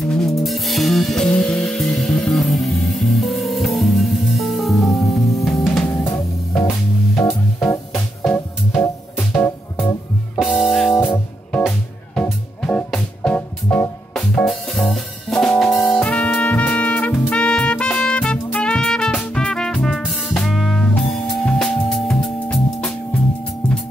Mm-hmm.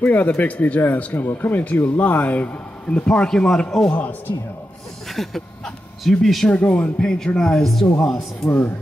We are the Bixby Jazz Combo coming to you live in the parking lot of Ojas Tea House. so you be sure to go and patronize Ojos for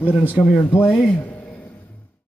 letting us come here and play.